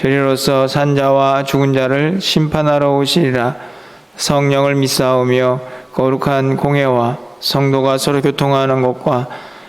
저리로서 산자와 죽은 자를 심판하러 오시리라 성령을 믿사오며 거룩한 공회와 성도가 서로 교통하는 것과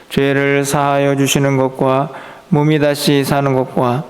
죄를 사하여 주시는 것과 몸이 다시 사는 것과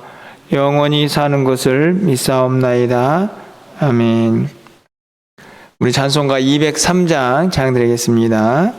영원히 사는 것을 믿사옵나이다. 아멘. 우리 찬송가 203장 장드리겠습니다.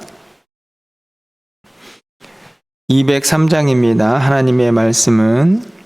203장입니다. 하나님의 말씀은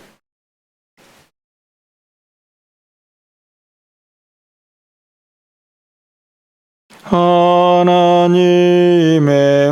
하나님의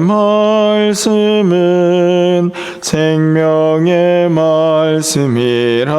말씀은 생명의 말씀이라.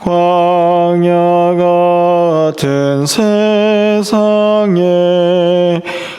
광야 같은 세상에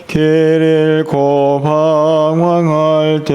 길 잃고 방황할 때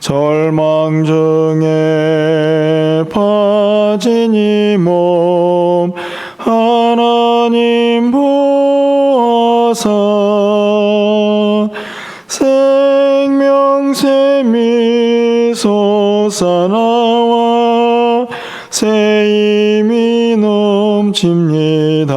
절망 중에 이몸 하나님 보아사 생명샘이 솟아나와 새 힘이 넘칩니다.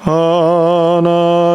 하나님의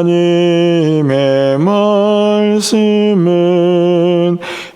말씀은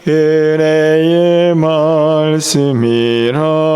은혜의 말씀이라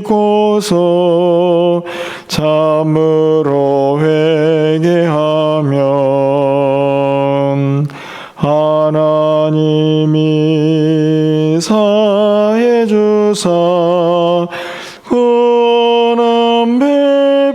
믿고서 참으로 회개하면 하나님이 사해 주사 구원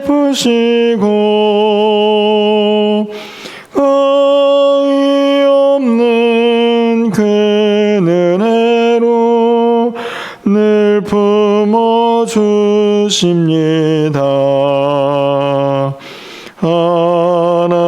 베푸시고 늘 품어 주십니다. 하나님의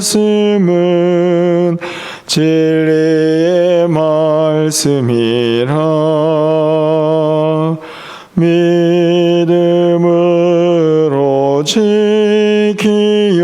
말씀은 진리의 말씀이라 믿음으로 지키어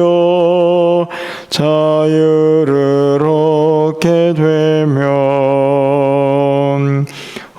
자유를 얻게 되면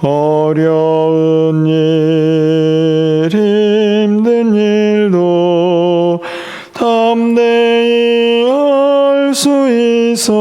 어려운 일 힘든 일도 담대히 할 수 있어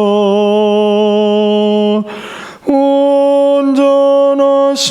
온전하신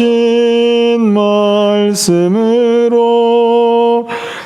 말씀으로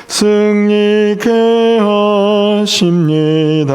승리케 하십니다.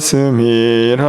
말씀이라.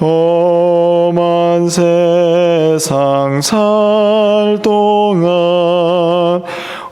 험한 세상 살 동안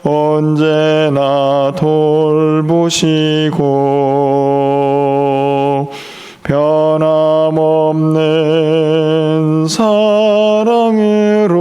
언제나 돌보시고 변함없는 사랑으로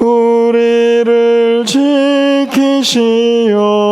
우리를 지키시어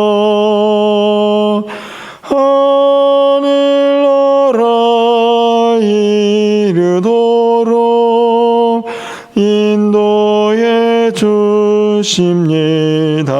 주십니다.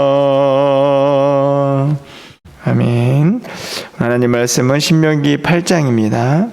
아멘. 하나님 말씀은 신명기 8장입니다.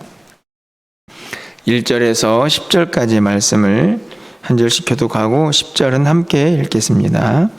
1절에서 10절까지 말씀을 한 절씩 교독하고 10절은 함께 읽겠습니다.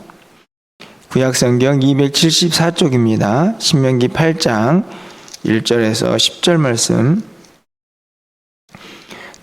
구약 성경 274쪽입니다. 신명기 8장 1절에서 10절 말씀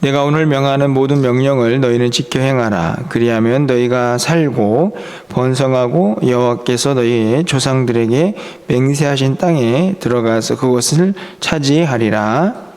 내가 오늘 명하는 모든 명령을 너희는 지켜 행하라. 그리하면 너희가 살고 번성하고 여호와께서 너희의 조상들에게 맹세하신 땅에 들어가서 그것을 차지하리라.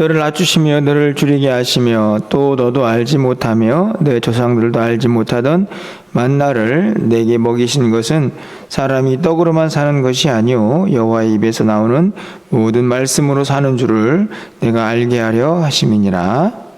너를 낮추시며 너를 줄이게 하시며 또 너도 알지 못하며 내 조상들도 알지 못하던 만나를 내게 먹이신 것은 사람이 떡으로만 사는 것이 아니요 여호와의 입에서 나오는 모든 말씀으로 사는 줄을 내가 알게 하려 하심이니라.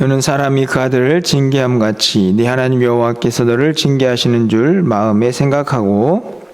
너는 사람이 그 아들을 징계함 같이 네 하나님 여호와께서 너를 징계하시는 줄 마음에 생각하고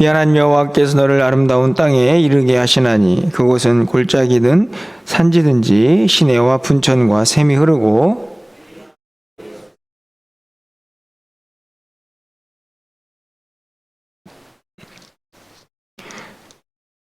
네 하나님 여호와께서 너를 아름다운 땅에 이르게 하시나니 그곳은 골짜기든 산지든지 시내와 분천과 샘이 흐르고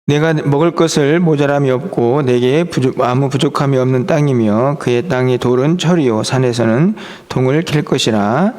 내가 먹을 것을 모자람이 없고 내게 부족- 아무 부족함이 없는 땅이며 그의 땅의 돌은 철이요 산에서는 동을 캘 것이라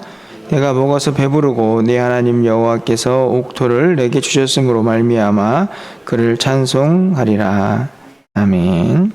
내가 먹어서 배부르고 내 하나님 여호와께서 옥토를 내게 주셨으므로 말미암아 그를 찬송하리라 아멘.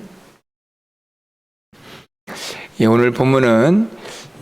예, 오늘 본문은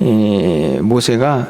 예, 모세가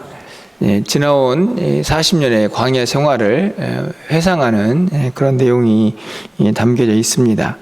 예, 지나온 40년의 광야 생활을 예, 회상하는 예, 그런 내용이 예, 담겨져 있습니다.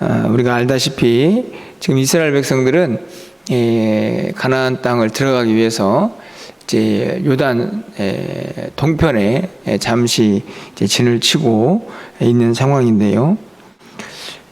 아, 우리가 알다시피 지금 이스라엘 백성들은 예, 가나안 땅을 들어가기 위해서 이제 요단 예, 동편에 예, 잠시 진을 치고 있는 상황인데요.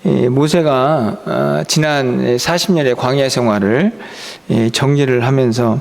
예, 모세가 어, 지난 40년의 광야 생활을 예, 정리를 하면서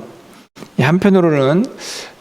한편으로는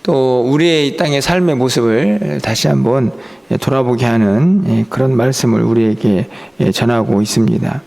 또 우리의 이 땅의 삶의 모습을 다시 한번 돌아보게 하는 예, 그런 말씀을 우리에게 예, 전하고 있습니다.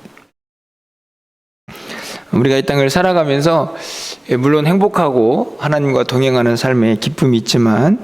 우리가 이 땅을 살아가면서 예, 물론 행복하고 하나님과 동행하는 삶에 기쁨이 있지만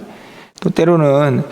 또 때로는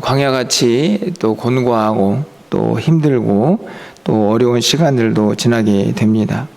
광야 같이 또 곤고하고 또 힘들고 또 어려운 시간들도 지나게 됩니다.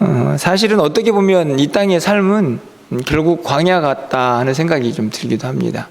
어, 사실은 어떻게 보면 이 땅의 삶은 결국 광야 같다 하는 생각이 좀 들기도 합니다.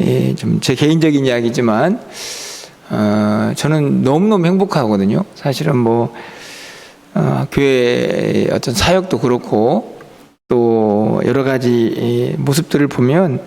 예, 좀 제 개인적인 이야기지만 어, 저는 너무너무 행복하거든요. 사실은 뭐 어, 교회 어떤 사역도 그렇고 또 여러 가지 모습들을 보면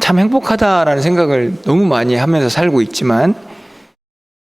참 행복하다라는 생각을 너무 많이 하면서 살고 있지만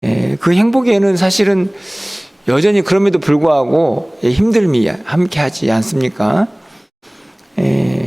예, 그 행복에는 사실은 여전히 그럼에도 불구하고 힘듦이 함께하지 않습니까? 예, 뭐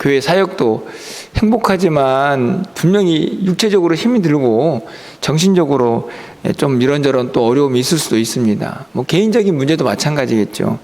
교회 사역도 행복하지만 분명히 육체적으로 힘이 들고 정신적으로 좀 이런저런 또 어려움이 있을 수도 있습니다. 뭐 개인적인 문제도 마찬가지겠죠.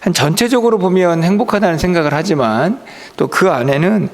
한 전체적으로 보면 행복하다는 생각을 하지만 또 그 안에는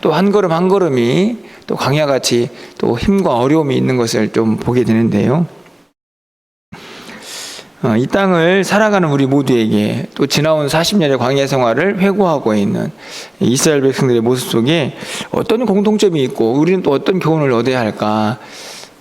또 한 걸음 한 걸음이 또 광야같이 또 힘과 어려움이 있는 것을 좀 보게 되는데요. 어, 이 땅을 살아가는 우리 모두에게 또 지나온 40년의 광야 생활을 회고하고 있는 이스라엘 백성들의 모습 속에 어떤 공통점이 있고 우리는 또 어떤 교훈을 얻어야 할까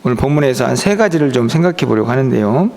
오늘 본문에서 한 세 가지를 좀 생각해 보려고 하는데요.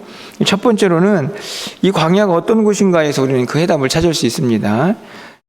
첫 번째로는 이 광야가 어떤 곳인가에서 우리는 그 해답을 찾을 수 있습니다.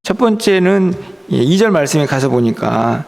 첫 번째는 2절 말씀에 가서 보니까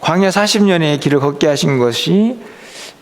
광야 40년의 길을 걷게 하신 것이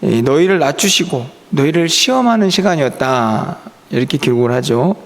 너희를 낮추시고 너희를 시험하는 시간이었다. 이렇게 기록을 하죠.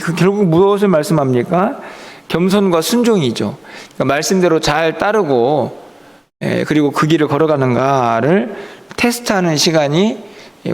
그 결국 무엇을 말씀합니까? 겸손과 순종이죠. 그러니까 말씀대로 잘 따르고 그리고 그 길을 걸어가는가를 테스트하는 시간이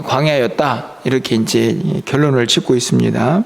광야였다. 이렇게 이제 결론을 짓고 있습니다.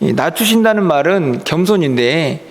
낮추신다는 말은 겸손인데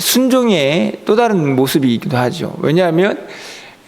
순종의 또 다른 모습이기도 하죠. 왜냐하면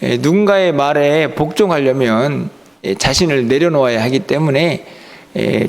누군가의 말에 복종하려면 자신을 내려놓아야 하기 때문에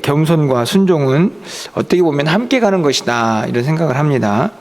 겸손과 순종은 어떻게 보면 함께 가는 것이다 이런 생각을 합니다.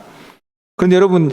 그런데 여러분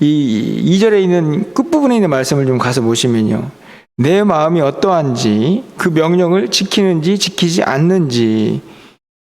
이 2절에 있는 끝부분에 있는 말씀을 좀 가서 보시면요. 내 마음이 어떠한지 그 명령을 지키는지 지키지 않는지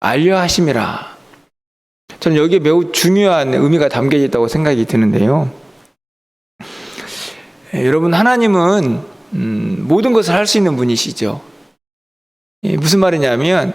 알려 하심이라. 저는 여기에 매우 중요한 의미가 담겨 있다고 생각이 드는데요. 예, 여러분 하나님은 음, 모든 것을 할 수 있는 분이시죠. 예, 무슨 말이냐면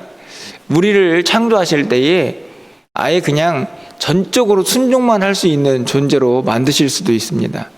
우리를 창조하실 때에 아예 그냥 전적으로 순종만 할 수 있는 존재로 만드실 수도 있습니다.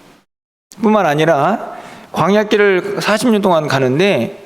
뿐만 아니라 광야길을 40년 동안 가는데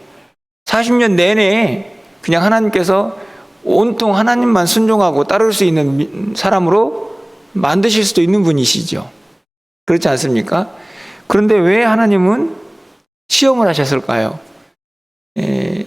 40년 내내 그냥 하나님께서 온통 하나님만 순종하고 따를 수 있는 미- 사람으로 만드실 수도 있는 분이시죠. 그렇지 않습니까? 그런데 왜 하나님은 시험을 하셨을까요? 예,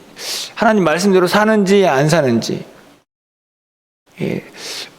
하나님 말씀대로 사는지 안 사는지. 예,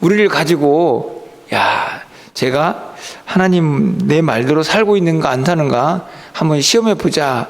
우리를 가지고 야 제가 하나님 내 말대로 살고 있는가 안 사는가 한번 시험해 보자.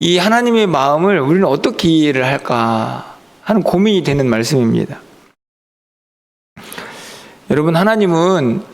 이 하나님의 마음을 우리는 어떻게 이해를 할까 하는 고민이 되는 말씀입니다. 여러분 하나님은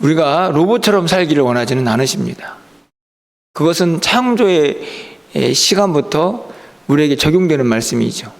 우리가 로봇처럼 살기를 원하지는 않으십니다. 그것은 창조의 시간부터 우리에게 적용되는 말씀이죠.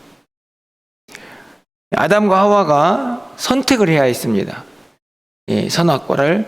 아담과 하와가 선택을 해야 했습니다. 예, 선악과를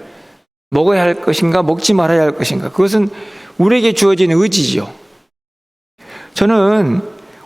먹어야 할 것인가, 먹지 말아야 할 것인가. 그것은 우리에게 주어진 의지죠. 저는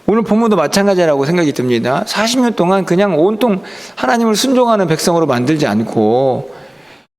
오늘 본문도 마찬가지라고 생각이 듭니다. 40년 동안 그냥 온통 하나님을 순종하는 백성으로 만들지 않고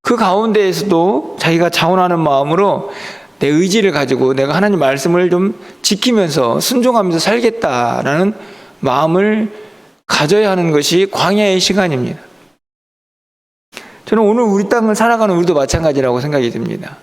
그 가운데에서도 자기가 자원하는 마음으로 내 의지를 가지고 내가 하나님 말씀을 좀 지키면서 순종하면서 살겠다라는 마음을 가져야 하는 것이 광야의 시간입니다. 저는 오늘 우리 땅을 살아가는 우리도 마찬가지라고 생각이 듭니다.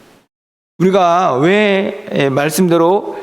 우리가 왜 말씀대로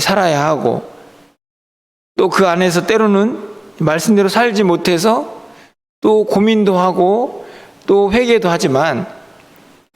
살아야 하고 또 그 안에서 때로는 말씀대로 살지 못해서 또 고민도 하고 또 회개도 하지만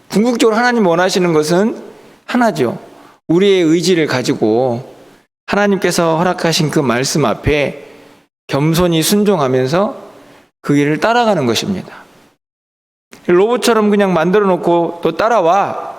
궁극적으로 하나님 원하시는 것은 하나죠. 우리의 의지를 가지고 하나님께서 허락하신 그 말씀 앞에 겸손히 순종하면서 그 길을 따라가는 것입니다. 로봇처럼 그냥 만들어 놓고 또 따라와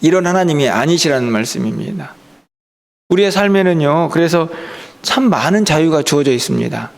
이런 하나님이 아니시라는 말씀입니다. 우리의 삶에는요, 그래서 참 많은 자유가 주어져 있습니다.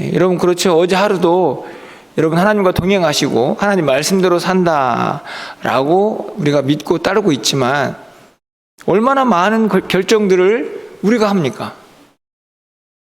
예, 여러분, 그렇죠. 어제 하루도 여러분 하나님과 동행하시고 하나님 말씀대로 산다라고 우리가 믿고 따르고 있지만 얼마나 많은 결정들을 우리가 합니까?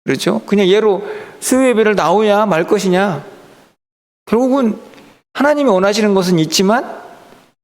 그렇죠? 그냥 예로 수요 예배를 나오냐 말 것이냐 결국은 하나님이 원하시는 것은 있지만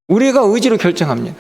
우리가 의지로 결정합니다.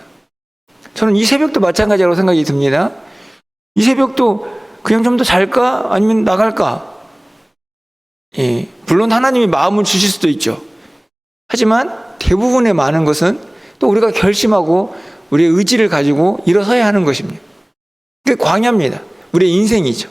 저는 이 새벽도 마찬가지라고 생각이 듭니다. 이 새벽도 그냥 좀 더 잘까 아니면 나갈까? 예, 물론 하나님이 마음을 주실 수도 있죠. 하지만 대부분의 많은 것은 또 우리가 결심하고 우리의 의지를 가지고 일어서야 하는 것입니다. 그게 광야입니다. 우리의 인생이죠.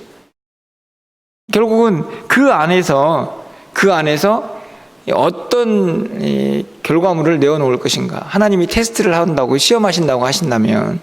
결국은 그 안에서 그 안에서 어떤 결과물을 내어놓을 것인가 하나님이 테스트를 한다고 시험하신다고 하신다면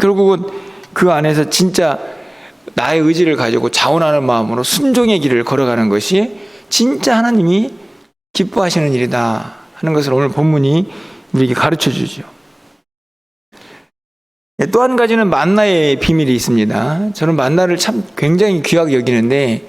결국은 그 안에서 진짜 나의 의지를 가지고 자원하는 마음으로 순종의 길을 걸어가는 것이 진짜 하나님이 기뻐하시는 일이다 하는 것을 오늘 본문이 우리에게 가르쳐 주죠. 또 한 가지는 만나의 비밀이 있습니다. 저는 만나를 참 굉장히 귀하게 여기는데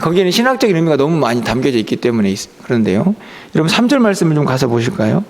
거기에는 신학적인 의미가 너무 많이 담겨져 있기 때문에 그런데요. 여러분 3절 말씀을 좀 가서 보실까요?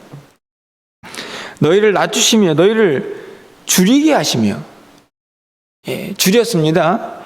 너희를 낮추시며 너희를 줄이게 하시며 예, 줄였습니다.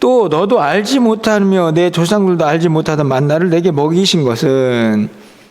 또 너도 알지 못하며 내 조상들도 알지 못하던 만나를 내게 먹이신 것은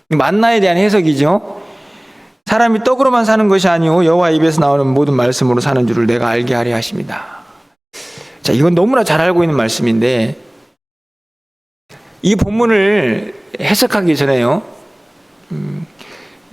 만나에 대한 해석이죠. 사람이 떡으로만 사는 것이 아니오 여호와 입에서 나오는 모든 말씀으로 사는 줄을 내가 알게 하려 하십니다. 자, 이건 너무나 잘 알고 있는 말씀인데 이 본문을 해석하기 전에요. 음,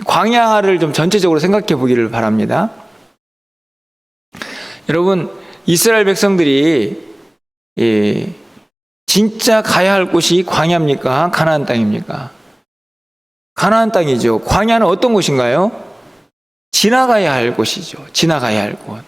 광야를 좀 전체적으로 생각해 보기를 바랍니다. 여러분 이스라엘 백성들이 예, 진짜 가야 할 곳이 광야입니까? 가나안 땅입니까? 가나안 땅이죠. 광야는 어떤 곳인가요? 지나가야 할 곳이죠. 지나가야 할 곳.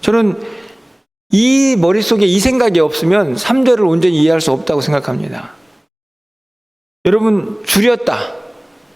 저는 이 머릿속에 이 생각이 없으면 3절을 온전히 이해할 수 없다고 생각합니다. 여러분, 줄였다.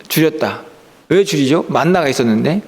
줄였다. 왜 줄이죠? 만나가 있었는데.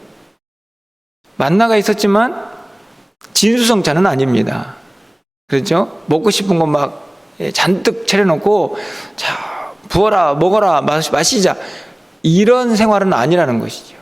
만나가 있었지만 진수성찬은 아닙니다. 그렇죠? 먹고 싶은 거막 예, 잔뜩 차려놓고 자 부어라 먹어라 마시, 마시자 이런 생활은 아니라는 것이죠.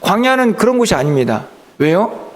광야는 그런 곳이 아닙니다. 왜요?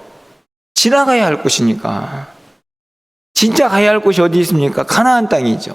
지나가야 할 곳이니까. 진짜 가야 할 곳이 어디 있습니까? 가나안 땅이죠.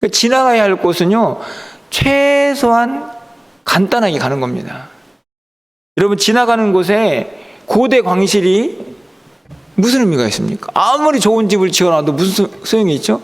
그러니까 지나가야 할 곳은요 최소한 간단하게 가는 겁니다. 여러분 지나가는 곳에 고대 광실이 무슨 의미가 있습니까? 아무리 좋은 집을 지어놔도 무슨 소- 소용이 있죠?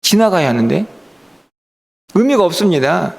지나가야 하는데 의미가 없습니다.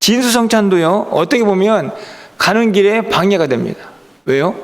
진수성찬도요 어떻게 보면 가는 길에 방해가 됩니다. 왜요?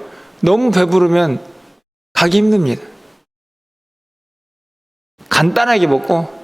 너무 배부르면 가기 힘듭니다. 간단하게 먹고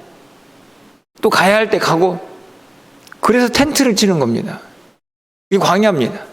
또 가야 할 때 가고 그래서 텐트를 치는 겁니다. 이 광야입니다.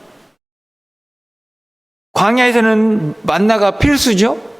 광야에서는 만나가 필수죠.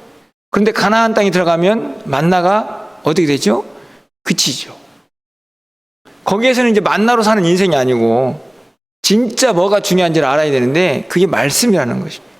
그런데 가나안 땅에 들어가면 만나가 어떻게 되죠? 그치죠. 거기에서는 이제 만나로 사는 인생이 아니고 진짜 뭐가 중요한지를 알아야 되는데 그게 말씀이라는 것입니다.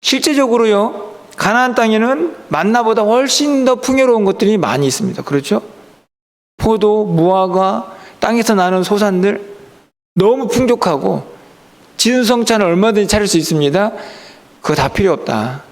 실제적으로요. 가나안 땅에는 만나보다 훨씬 더 풍요로운 것들이 많이 있습니다. 그렇죠? 포도, 무화과, 땅에서 나는 소산들 너무 풍족하고 진성찬을 얼마든지 차릴 수 있습니다. 그거 다 필요 없다.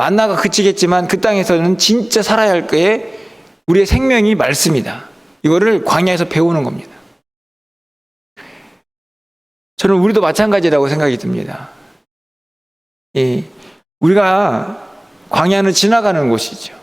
만나가 그치겠지만 그 땅에서는 진짜 살아야 할 거에 우리의 생명이 말씀이다. 이거를 광야에서 배우는 겁니다. 저는 우리도 마찬가지라고 생각이 듭니다. 예, 우리가 광야는 지나가는 곳이죠.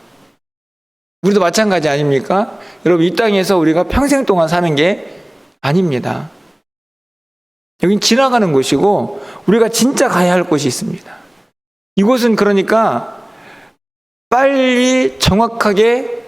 우리도 마찬가지 아닙니까? 여러분 이 땅에서 우리가 평생 동안 사는 게 아닙니다. 여긴 지나가는 곳이고 우리가 진짜 가야 할 곳이 있습니다. 이곳은 그러니까 빨리 정확하게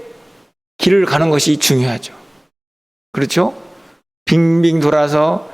길을 가는 것이 중요하죠. 그렇죠? 빙빙 돌아서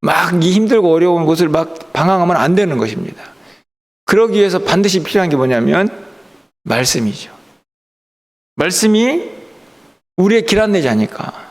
막 이 힘들고 어려운 곳을 막 방황하면 안 되는 것입니다. 그러기 위해서 반드시 필요한 게 뭐냐면 말씀이죠. 말씀이 우리의 길 안내자니까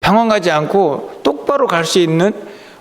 방황하지 않고 똑바로 갈 수 있는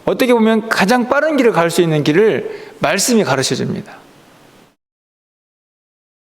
어떻게 보면 가장 빠른 길을 갈 수 있는 길을 말씀이 가르쳐 줍니다.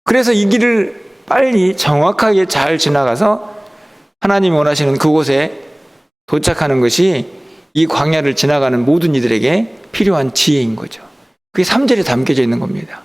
그래서 이 길을 빨리 정확하게 잘 지나가서 하나님이 원하시는 그곳에 도착하는 것이 이 광야를 지나가는 모든 이들에게 필요한 지혜인 거죠. 그게 3절에 담겨져 있는 겁니다.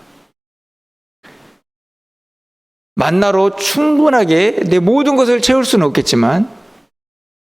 만나로 충분하게 내 모든 것을 채울 수는 없겠지만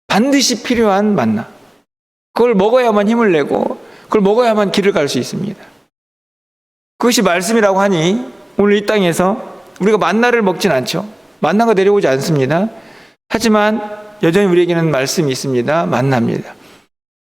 반드시 필요한 만나. 그걸 먹어야만 힘을 내고 그걸 먹어야만 길을 갈 수 있습니다. 그것이 말씀이라고 하니 오늘 이 땅에서 우리가 만나를 먹진 않죠. 만나가 내려오지 않습니다. 하지만 여전히 우리에게는 말씀이 있습니다. 만납니다.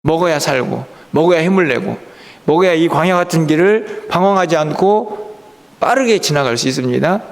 먹어야 살고 먹어야 힘을 내고 먹어야 이 광야 같은 길을 방황하지 않고 빠르게 지나갈 수 있습니다.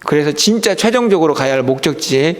그래서 진짜 최종적으로 가야 할 목적지에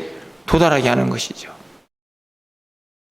도달하게 하는 것이죠.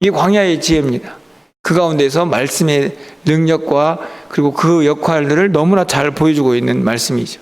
이 광야의 지혜입니다. 그 가운데서 말씀의 능력과 그리고 그 역할들을 너무나 잘 보여주고 있는 말씀이죠.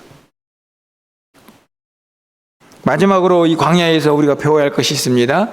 마지막으로 이 광야에서 우리가 배워야 할 것이 있습니다.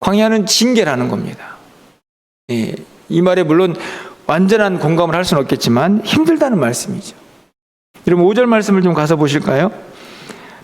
광야는 징계라는 겁니다. 예, 이 말에 물론 완전한 공감을 할 수는 없겠지만 힘들다는 말씀이죠. 여러분 5절 말씀을 좀 가서 보실까요?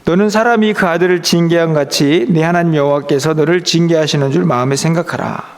너는 사람이 그 아들을 징계한 같이 네 하나님 여호와께서 너를 징계하시는 줄 마음에 생각하라.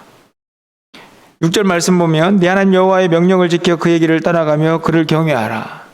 6절 말씀 보면 네 하나님 여호와의 명령을 지켜 그의 길을 따라가며 그를 경외하라.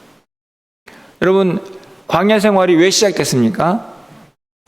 여러분 광야 생활이 왜 시작됐습니까?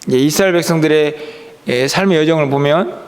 이스라엘 백성들의 예, 삶의 여정을 보면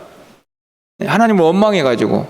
하나님을 원망해 가지고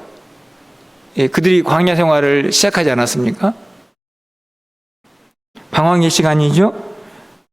예, 그들이 광야 생활을 시작하지 않았습니까? 방황의 시간이죠.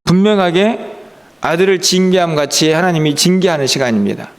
분명하게 아들을 징계함 같이 하나님이 징계하는 시간입니다.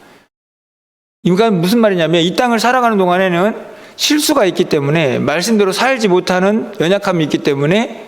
이가 무슨 말이냐면 이 땅을 살아가는 동안에는 실수가 있기 때문에 말씀대로 살지 못하는 연약함이 있기 때문에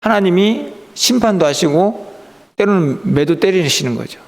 하나님이 심판도 하시고 때로는 매도 때리시는 거죠.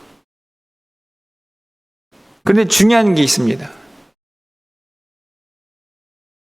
그런데 중요한 게 있습니다.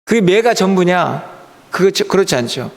그게 매가 전부냐? 그거 그렇지 않죠.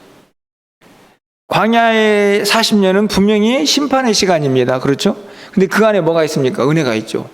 광야의 40년은 분명히 심판의 시간입니다. 그렇죠? 근데 그 안에 뭐가 있습니까? 은혜가 있죠.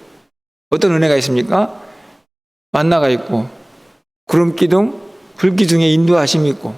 어떤 은혜가 있습니까? 만나가 있고, 구름 기둥, 불 기둥의 인도하심이 있고,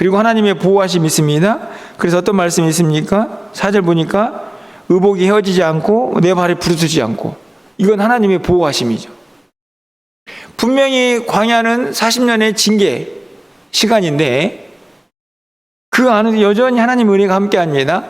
그리고 하나님의 보호하심이 있습니다. 그래서 어떤 말씀이 있습니까? 4절 보니까 의복이 헤어지지 않고 내 발에 부르트지 않고 이건 하나님의 보호하심이죠. 분명히 광야는 40년의 징계 시간인데 그 안에서 여전히 하나님 은혜가 함께합니다.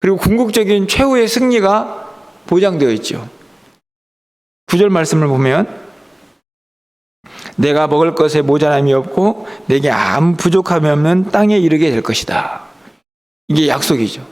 그리고 궁극적인 최후의 승리가 보장되어 있죠. 구절 말씀을 보면 내가 먹을 것에 모자람이 없고 내게 아무 부족함이 없는 땅에 이르게 될 것이다. 이게 약속이죠.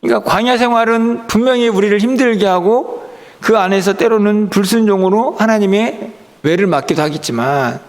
그러니까 광야 생활은 분명히 우리를 힘들게 하고 그 안에서 때로는 불순종으로 하나님의 외를 맞기도 하겠지만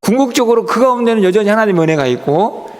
궁극적으로 그 가운데는 여전히 하나님의 은혜가 있고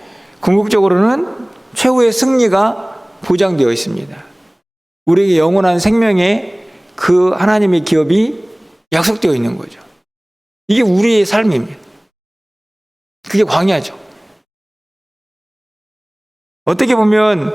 궁극적으로는 최후의 승리가 보장되어 있습니다. 우리에게 영원한 생명의 그 하나님의 기업이 약속되어 있는 거죠. 이게 우리의 삶입니다. 그게 광야죠. 어떻게 보면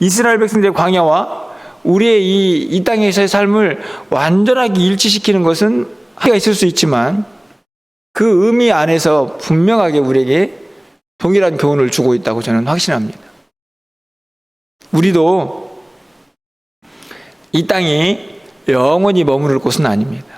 이스라엘 백성들의 광야와 우리의 이, 이 땅에서의 삶을 완전하게 일치시키는 것은 한계가 있을 수 있지만 그 의미 안에서 분명하게 우리에게 동일한 교훈을 주고 있다고 저는 확신합니다. 우리도 이 땅이 영원히 머무를 곳은 아닙니다.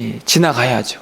예, 지나가야죠.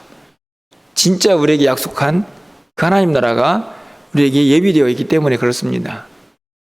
진짜 우리에게 약속한 그 하나님 나라가 우리에게 예비되어 있기 때문에 그렇습니다.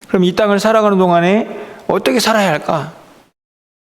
그럼 이 땅을 살아가는 동안에 어떻게 살아야 할까?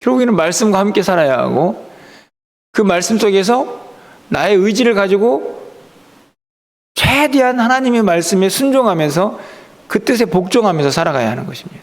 결국에는 말씀과 함께 살아야 하고 그 말씀 속에서 나의 의지를 가지고 최대한 하나님의 말씀에 순종하면서 그 뜻에 복종하면서 살아가야 하는 것입니다.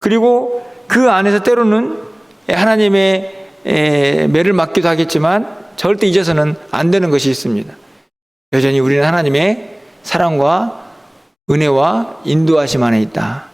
그리고 그 안에서 때로는 하나님의 매를 맞기도 하겠지만 절대 잊어서는 안 되는 것이 있습니다. 여전히 우리는 하나님의 사랑과 은혜와 인도하심 안에 있다.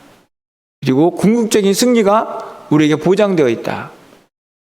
그리고 궁극적인 승리가 우리에게 보장되어 있다.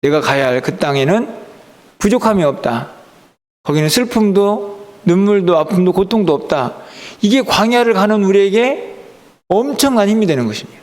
내가 가야 할 그 땅에는 부족함이 없다. 거기는 슬픔도 눈물도 아픔도 고통도 없다. 이게 광야를 가는 우리에게 엄청난 힘이 되는 것입니다.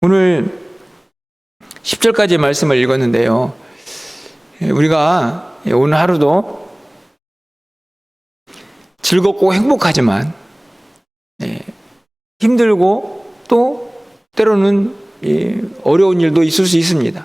오늘 10절까지의 말씀을 읽었는데요. 우리가 오늘 하루도 즐겁고 행복하지만 예, 힘들고 또 때로는 예, 어려운 일도 있을 수 있습니다.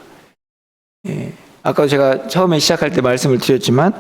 예, 아까 제가 처음에 시작할 때 말씀을 드렸지만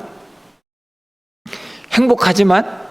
행복하지만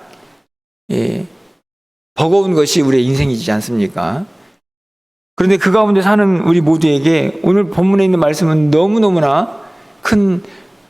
버거운 것이 우리의 인생이지 않습니까? 그런데 그 가운데 사는 우리 모두에게 오늘 본문에 있는 말씀은 너무너무나 큰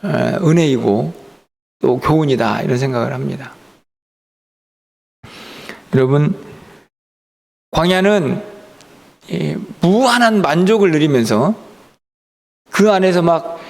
어, 은혜이고 또 교훈이다 이런 생각을 합니다. 여러분 광야는 무한한 만족을 누리면서 그 안에서 막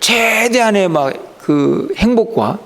최대한의 막 그 행복과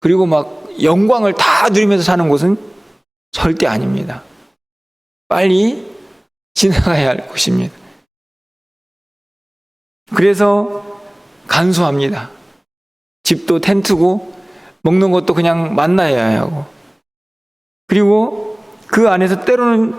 그리고 막 영광을 다 누리면서 사는 곳은 절대 아닙니다. 빨리 지나가야 할 곳입니다. 그래서 간소합니다. 집도 텐트고 먹는 것도 그냥 만나야 하고 그리고 그 안에서 때로는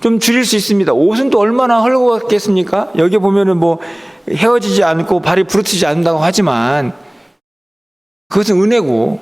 좀 줄일 수 있습니다. 옷은 또 얼마나 헐거웠겠습니까? 여기 보면은 뭐 헤어지지 않고 발이 부르트지 않는다고 하지만 그것은 은혜고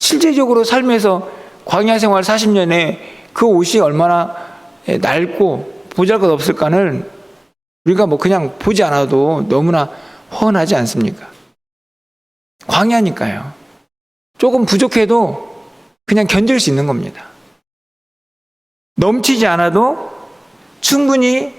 실제적으로 삶에서 광야 생활 40년에 그 옷이 얼마나 낡고 보잘 것 없을 까는 우리가 뭐 그냥 보지 않아도 너무나 훤하지 않습니까? 광야니까요. 조금 부족해도 그냥 견딜 수 있는 겁니다. 넘치지 않아도 충분히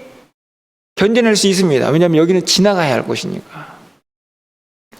견뎌낼 수 있습니다. 왜냐하면 여기는 지나가야 할 곳이니까.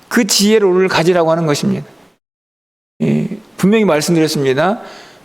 그 지혜를 오늘 가지라고 하는 것입니다. 예, 분명히 말씀드렸습니다.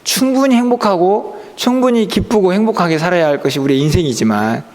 충분히 행복하고 충분히 기쁘고 행복하게 살아야 할 것이 우리의 인생이지만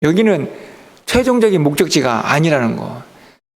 여기는 최종적인 목적지가 아니라는 거.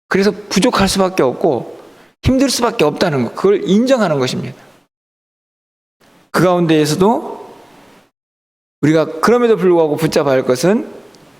그래서 부족할 수밖에 없고 힘들 수밖에 없다는 거. 그걸 인정하는 것입니다. 그 가운데에서도 우리가 그럼에도 불구하고 붙잡아야 할 것은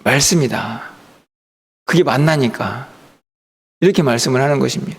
말씀이다. 그게 만나니까. 이렇게 말씀을 하는 것입니다.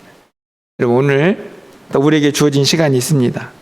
여러분, 오늘 우리에게 주어진 시간이 있습니다.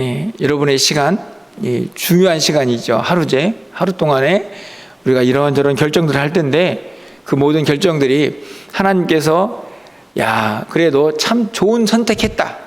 예, 여러분의 시간, 예, 중요한 시간이죠. 하루제, 하루 동안에 우리가 이런저런 결정들을 할 텐데 그 모든 결정들이 하나님께서 야, 그래도 참 좋은 선택했다.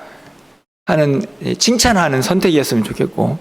하는 칭찬하는 선택이었으면 좋겠고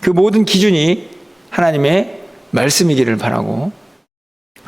그 모든 기준이 하나님의 말씀이기를 바라고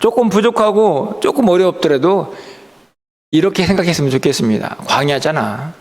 조금 부족하고 조금 어렵더라도 이렇게 생각했으면 좋겠습니다. 광야잖아.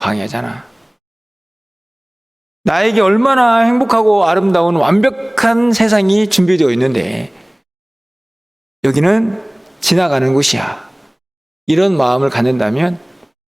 광야잖아. 나에게 얼마나 행복하고 아름다운 완벽한 세상이 준비되어 있는데 여기는 지나가는 곳이야. 이런 마음을 갖는다면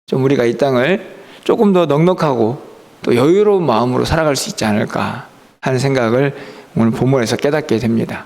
좀 우리가 이 땅을 조금 더 넉넉하고 또 여유로운 마음으로 살아갈 수 있지 않을까 하는 생각을 오늘 본문에서 깨닫게 됩니다.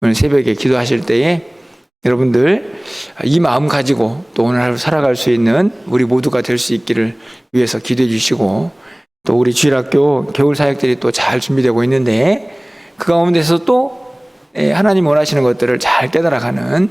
오늘 새벽에 기도하실 때에 여러분들 이 마음 가지고 또 오늘 하루 살아갈 수 있는 우리 모두가 될 수 있기를 위해서 기도해 주시고 또 우리 주일학교 겨울 사역들이 또 잘 준비되고 있는데 그 가운데서 또 예, 하나님 원하시는 것들을 잘 깨달아가는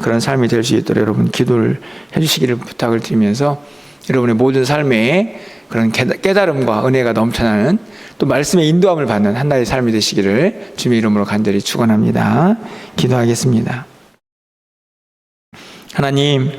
그런 삶이 될 수 있도록 여러분 기도를 해주시기를 부탁을 드리면서 여러분의 모든 삶에 그런 깨달- 깨달음과 은혜가 넘쳐나는 또 말씀의 인도함을 받는 한나의 삶이 되시기를 주님의 이름으로 간절히 축원합니다. 기도하겠습니다. 하나님,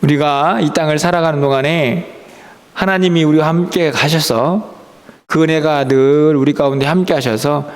우리가 이 땅을 살아가는 동안에 하나님이 우리와 함께 가셔서 그 은혜가 늘 우리 가운데 함께 하셔서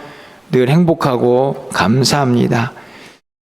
늘 행복하고 감사합니다.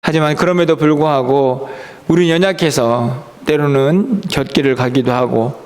하지만 그럼에도 불구하고 우리는 연약해서 때로는 곁길을 가기도 하고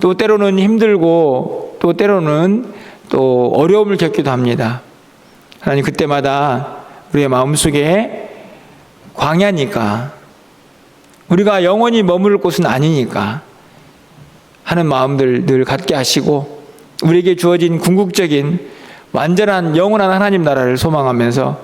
또 때로는 힘들고 또 때로는 또 어려움을 겪기도 합니다. 하나님 그때마다 우리의 마음속에 광야니까 우리가 영원히 머무를 곳은 아니니까 하는 마음들 늘 갖게 하시고 우리에게 주어진 궁극적인 완전한 영원한 하나님 나라를 소망하면서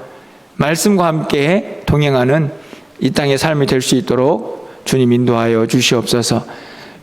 말씀과 함께 동행하는 이 땅의 삶이 될 수 있도록 주님 인도하여 주시옵소서.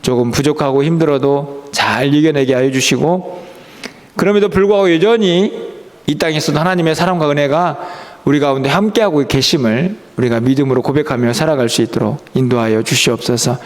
조금 부족하고 힘들어도 잘 이겨내게 하여 주시고 그럼에도 불구하고 여전히 이 땅에서도 하나님의 사랑과 은혜가 우리 가운데 함께하고 계심을 우리가 믿음으로 고백하며 살아갈 수 있도록 인도하여 주시옵소서.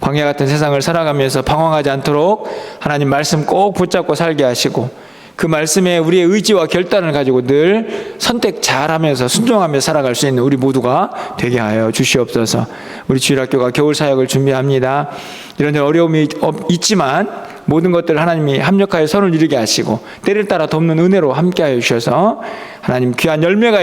광야 같은 세상을 살아가면서 방황하지 않도록 하나님 말씀 꼭 붙잡고 살게 하시고 그 말씀에 우리의 의지와 결단을 가지고 늘 선택 잘하면서 순종하며 살아갈 수 있는 우리 모두가 되게 하여 주시옵소서. 우리 주일학교가 겨울 사역을 준비합니다. 이런 어려움이 없- 있지만 모든 것들 하나님이 합력하여 선을 이루게 하시고 때를 따라 돕는 은혜로 함께하여 주셔서 하나님 귀한 열매가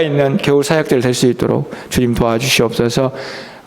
있는 겨울 사역들 될 수 있도록 주님 도와주시옵소서.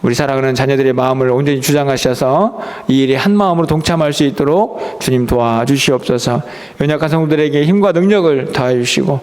우리 사랑하는 자녀들의 마음을 온전히 주장하셔서 이 일에 한 마음으로 동참할 수 있도록 주님 도와주시옵소서. 연약한 성도들에게 힘과 능력을 더해 주시고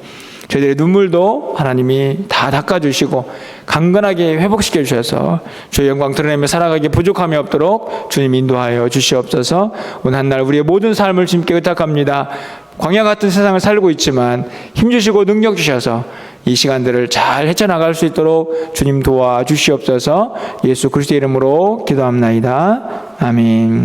저희들의 눈물도 하나님이 다 닦아주시고 강건하게 회복시켜 주셔서 주의 영광 드러내며 살아가기 부족함이 없도록 주님 인도하여 주시옵소서 오늘 한 날 우리의 모든 삶을 주님께 의탁합니다 광야 같은 세상을 살고 있지만 힘주시고 능력 주셔서 이 시간들을 잘 헤쳐나갈 수 있도록 주님 도와주시옵소서. 예수 그리스도 이름으로 기도합나이다. 아멘